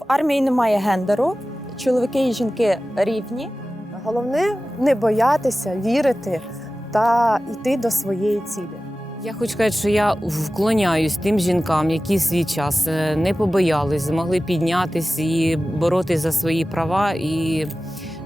В армії немає гендеру. Чоловіки і жінки рівні. Головне не боятися, вірити та йти до своєї цілі. Я хочу сказати, що я вклоняюсь тим жінкам, які свій час е, не побоялись, змогли піднятися і боротися за свої права і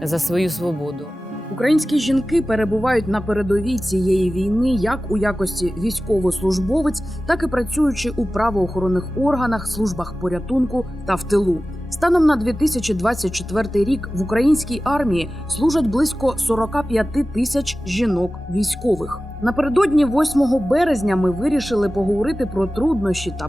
за свою свободу. Українські жінки перебувають на передовій цієї війни як у якості військовослужбовець, так і працюючи у правоохоронних органах, службах порятунку та в тилу. Станом на 2024 рік в українській армії служать близько 45 тисяч жінок військових. Напередодні 8 березня ми вирішили поговорити про труднощі та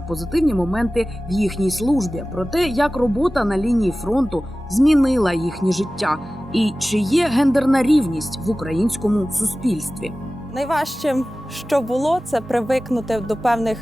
позитивні моменти в їхній службі, про те, як робота на лінії фронту змінила їхнє життя, і чи є гендерна рівність в українському суспільстві. Найважчим, що було, це привикнути до певних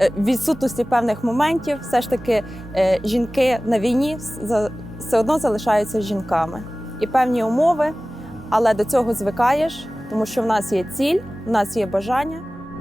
е, відсутності певних моментів. Все ж таки, е, жінки на війні все одно залишаються жінками. І певні умови, але до цього звикаєш, тому що в нас є ціль, в нас є бажання.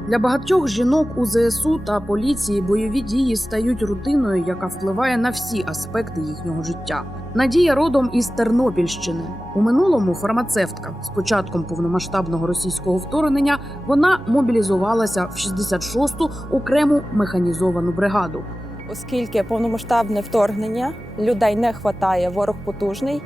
Для багатьох жінок у ЗСУ та поліції бойові дії стають рутиною, яка впливає на всі аспекти їхнього життя. Надія родом із Тернопільщини. У минулому фармацевтка з початком повномасштабного російського вторгнення вона мобілізувалася в 66-ту окрему механізовану бригаду. Оскільки повномасштабне вторгнення людей не вистачає, ворог потужний.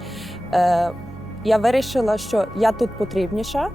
Е, я вирішила, що я тут потрібніша.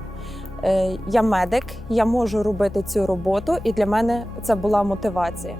Е, я медик, я можу робити цю роботу, і для мене це була мотивація.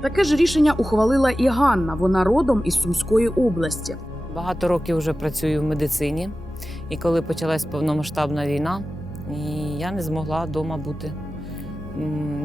Таке ж рішення ухвалила і Ганна. Вона родом із Сумської області. Багато років вже працюю в медицині, і коли почалась повномасштабна війна, і я не змогла вдома бути.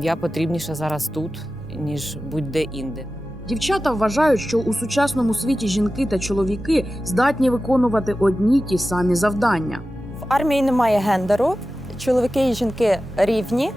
Я потрібніша зараз тут, ніж будь-де інде. Дівчата вважають, що у сучасному світі жінки та чоловіки здатні виконувати одні ті самі завдання. В армії немає гендеру. Чоловіки і жінки рівні,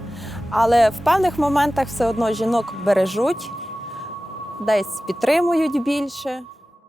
але в певних моментах все одно жінок бережуть, десь підтримують більше.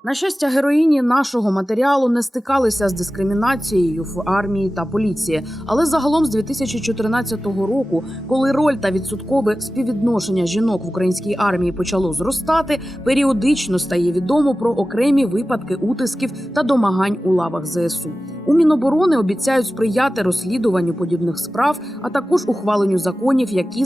На щастя, героїні нашого матеріалу не стикалися з дискримінацією в армії та поліції. Але загалом з 2014 року, коли роль та відсоткове співвідношення жінок в українській армії почало зростати, періодично стає відомо про окремі випадки утисків та домагань у лавах ЗСУ. У Міноборони обіцяють сприяти розслідуванню подібних справ, а також ухваленню законів, які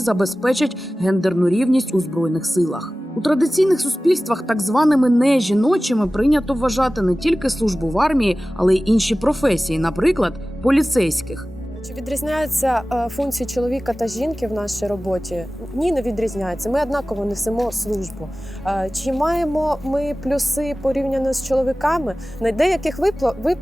забезпечать гендерну рівність у збройних силах. У традиційних суспільствах так званими нежіночими прийнято вважати не тільки службу в армії, але й інші професії, наприклад, поліцейських. Чи відрізняються е, функції чоловіка та жінки в нашій роботі? Ні, не відрізняються. Ми однаково несемо службу. Е, Чи маємо ми плюси порівняно з чоловіками? На деяких е,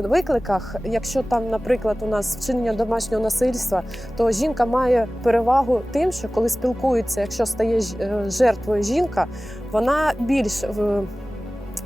викликах, якщо там, наприклад, у нас вчинення домашнього насильства, то жінка має перевагу тим, що коли спілкується, якщо стає жертвою жінка, вона більш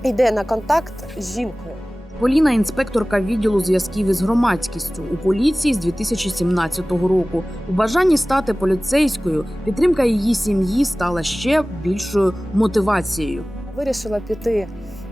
йде на контакт з жінкою. Поліна інспекторка відділу зв'язків із громадськістю у поліції з 2017 року. У бажанні стати поліцейською підтримка її сім'ї стала ще більшою мотивацією. вирішила піти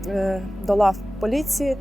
е, до лав поліції,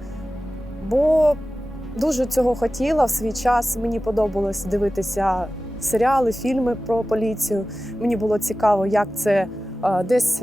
бо дуже цього хотіла в свій час. Мені подобалось дивитися серіали, фільми про поліцію. Мені було цікаво, як це е, десь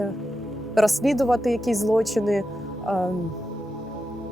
розслідувати якісь злочини, е,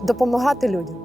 допомагати людям.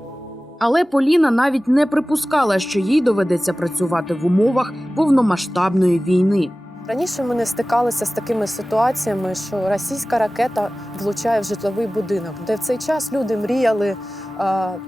Але Поліна навіть не припускала, що їй доведеться працювати в умовах повномасштабної війни. Раніше ми не стикалися з такими ситуаціями, що російська ракета влучає в житловий будинок, де в цей час люди мріяли е,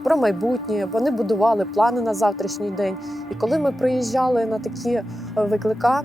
про майбутнє, вони будували плани на завтрашній день. І коли ми приїжджали на такі е, виклика,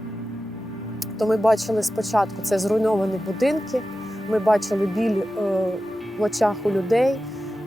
то ми бачили спочатку це зруйновані будинки, ми бачили біль е, в очах у людей.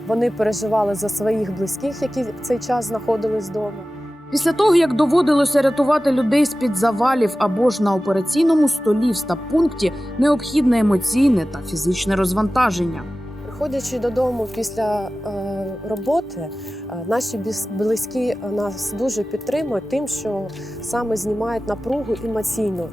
Вони переживали за своїх близьких, які в цей час знаходились вдома. Після того, як доводилося рятувати людей з-під завалів або ж на операційному столі в стаб-пункті, необхідне емоційне та фізичне розвантаження. Приходячи додому після е, роботи, е, наші близькі нас дуже підтримують тим, що саме знімають напругу емоційну.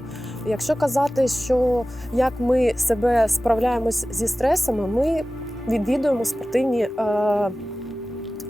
Якщо казати, що як ми себе справляємось зі стресами, ми відвідуємо спортивні. Е,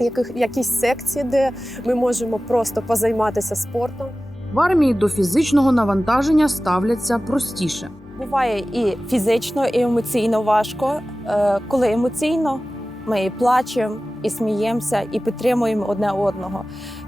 яких- Якісь секції, де ми можемо просто позайматися спортом. В армії до фізичного навантаження ставляться простіше. Буває і фізично, і емоційно важко. Е, Коли емоційно, ми і плачемо, і сміємося, і підтримуємо одне одного.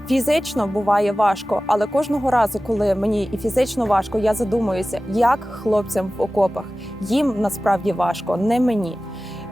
Фізично буває важко, але кожного разу, коли мені і фізично важко, я задумуюся, як хлопцям в окопах їм насправді важко, не мені.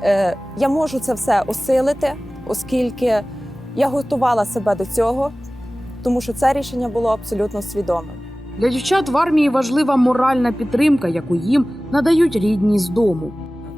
Е, Я можу це все осилити, оскільки я готувала себе до цього, тому що це рішення було абсолютно свідомим. Для дівчат в армії важлива моральна підтримка, яку їм надають рідні з дому.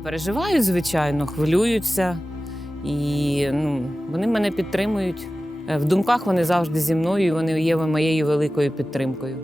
Переживають, звичайно, хвилюються, і ну, вони мене підтримують. Е, В думках вони завжди зі мною, і вони є моєю великою підтримкою.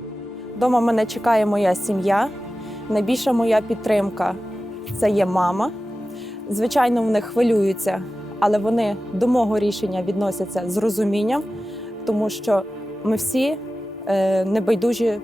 Дома мене чекає моя сім'я. Найбільша моя підтримка це є мама. Звичайно, вони хвилюються, але вони до мого рішення відносяться з розумінням, тому що ми всі е, небайдужі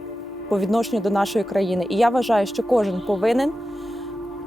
по відношенню до нашої країни. І я вважаю, що кожен повинен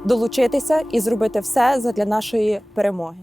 долучитися і зробити все для нашої перемоги.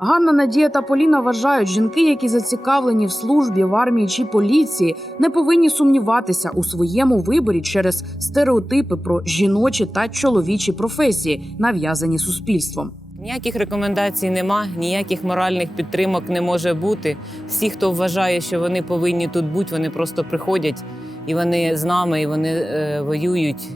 Ганна, Надія та Поліна вважають, жінки, які зацікавлені в службі в армії чи поліції, не повинні сумніватися у своєму виборі через стереотипи про жіночі та чоловічі професії, нав'язані суспільством. Ніяких рекомендацій нема, ніяких моральних підтримок не може бути. Всі, хто вважає, що вони повинні тут бути, вони просто приходять і вони з нами, і вони е, воюють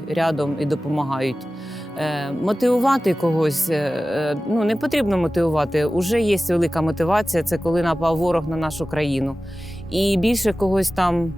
рядом і допомагають. Е, мотивувати когось е, е, ну не потрібно мотивувати. Уже є велика мотивація. Це коли напав ворог на нашу країну. І більше когось там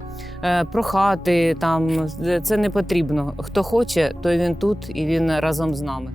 прохати, там це не потрібно. Хто хоче, той він тут і він разом з нами.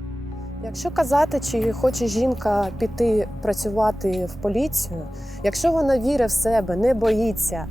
Якщо казати, чи хоче жінка піти працювати в поліцію, якщо вона вірить в себе, не боїться,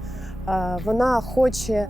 вона хоче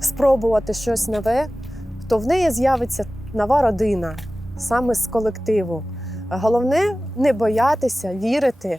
спробувати щось нове, то в неї з'явиться нова родина саме з колективу. Головне не боятися, вірити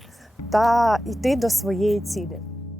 та йти до своєї цілі.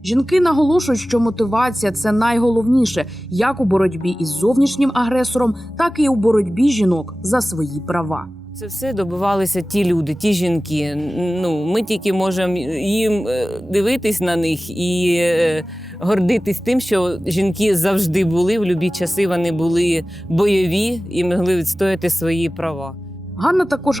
Жінки наголошують, що мотивація це найголовніше як у боротьбі із зовнішнім агресором, так і у боротьбі жінок за свої права. Це все добивалися ті люди, ті жінки. Ну, ми тільки можемо їм е, дивитись на них і е, гордитись тим, що жінки завжди були в будь-які часи. Вони були бойові і могли відстояти свої права. Ганна також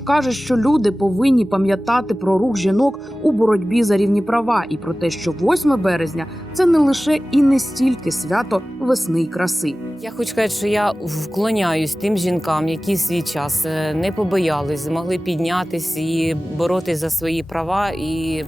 каже, що люди повинні пам'ятати про рух жінок у боротьбі за рівні права і про те, що 8 березня це не лише і не стільки свято весни й краси. Я хочу сказати, що я вклоняюсь тим жінкам, які свій час е, не побоялись, змогли піднятися і боротись за свої права і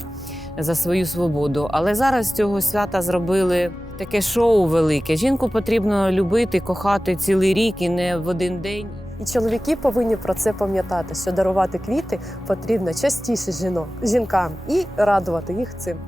за свою свободу. Але зараз цього свята зробили таке шоу велике. Жінку потрібно любити, кохати цілий рік і не в один день. І чоловіки повинні про це пам'ятати, що дарувати квіти потрібно частіше жінок, жінкам і радувати їх цим.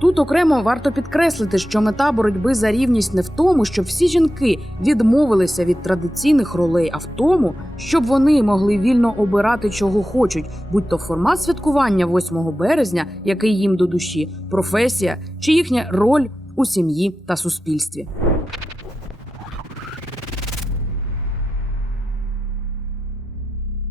Тут окремо варто підкреслити, що мета боротьби за рівність не в тому, щоб всі жінки відмовилися від традиційних ролей, а в тому, щоб вони могли вільно обирати, чого хочуть, будь то формат святкування 8 березня, який їм до душі, професія чи їхня роль у сім'ї та суспільстві.